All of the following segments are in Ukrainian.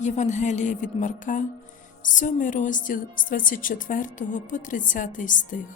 Євангелія від Марка, 7 розділ з 24 по 30 стих.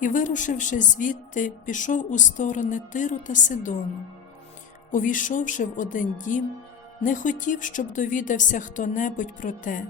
І, вирушивши звідти, пішов у сторони Тиру та Сидону. Увійшовши в один дім, не хотів, щоб довідався хто-небудь про те,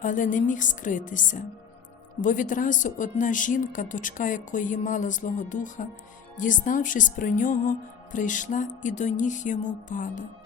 але не міг скритися. Бо відразу одна жінка, дочка якої мала Злого Духа, дізнавшись про нього, прийшла і до ніг йому впала.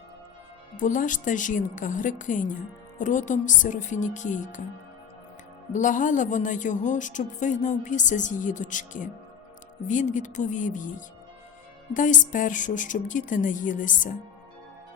Була ж та жінка, грекиня, родом Сирофінікійка. Благала вона його, щоб вигнав біса з її дочки. Він відповів їй Дай спершу, щоб діти наїлися.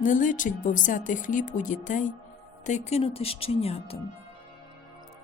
Не личить, бо взяти хліб у дітей та й кинути щенятам.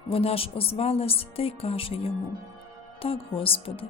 Вона ж озвалась та й каже йому Так, Господи,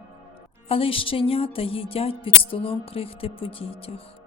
але й щенята їдять під столом крихти по дітях.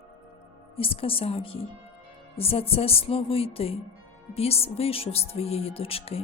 І сказав їй За це слово йди, біс вийшов з твоєї дочки.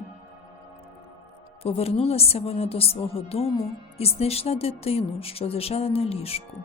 Повернулася вона до свого дому і знайшла дитину, що лежала на ліжку.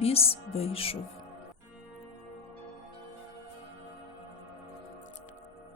Біс вийшов.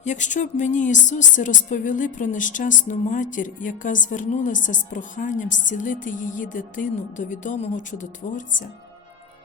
Якщо б мені Ісусе розповіли про нещасну матір, яка звернулася з проханням зцілити її дитину до відомого чудотворця,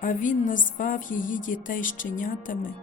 а Він назвав її дітей щенятами,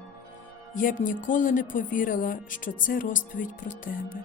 я б ніколи не повірила, що це розповідь про тебе.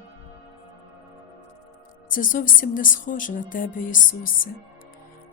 Це зовсім не схоже на тебе, Ісусе,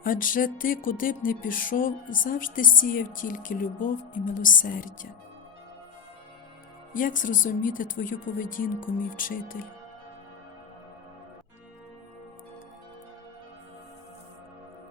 адже Ти, куди б не пішов, завжди сіяв тільки любов і милосердя. Як зрозуміти твою поведінку, мій вчитель?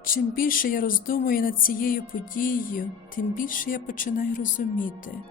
Чим більше я роздумую над цією подією, тим більше я починаю розуміти,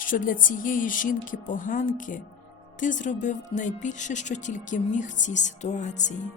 що для цієї жінки-поганки ти зробив найбільше, що тільки міг в цій ситуації.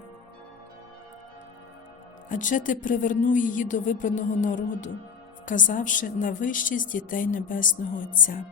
Адже ти привернув її до вибраного народу, вказавши на вищість дітей Небесного Отця.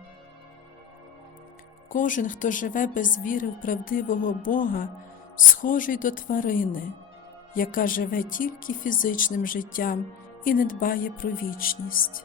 Кожен, хто живе без віри в правдивого Бога, схожий до тварини, яка живе тільки фізичним життям і не дбає про вічність.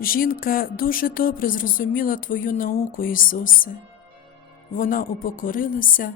Жінка дуже добре зрозуміла Твою науку, Ісусе. Вона упокорилася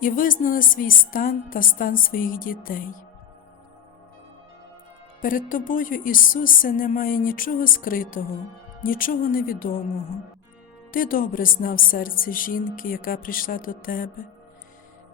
і визнала свій стан та стан своїх дітей. Перед Тобою, Ісусе, немає нічого скритого, нічого невідомого. Ти добре знав серце жінки, яка прийшла до тебе,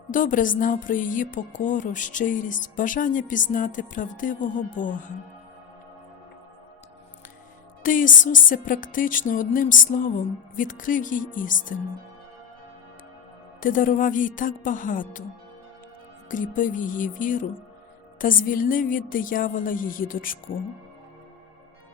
добре знав про її покору, щирість, бажання пізнати правдивого Бога. Ти, Ісусе, практично одним словом відкрив їй істину. Ти дарував їй так багато, укріпив її віру та звільнив від диявола її дочку.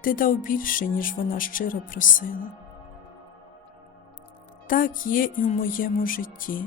Ти дав більше, ніж вона щиро просила. Так є і в моєму житті.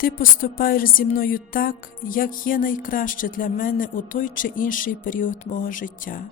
Ти поступаєш зі мною так, як є найкраще для мене у той чи інший період мого життя.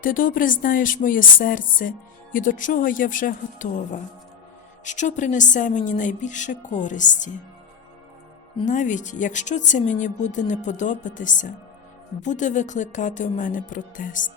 Ти добре знаєш моє серце і до чого я вже готова, що принесе мені найбільше користі. Навіть якщо це мені буде не подобатися, буде викликати у мене протест.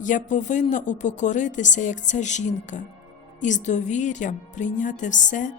Я повинна упокоритися, як ця жінка, і з довір'ям прийняти все,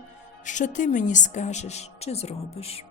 що ти мені скажеш чи зробиш.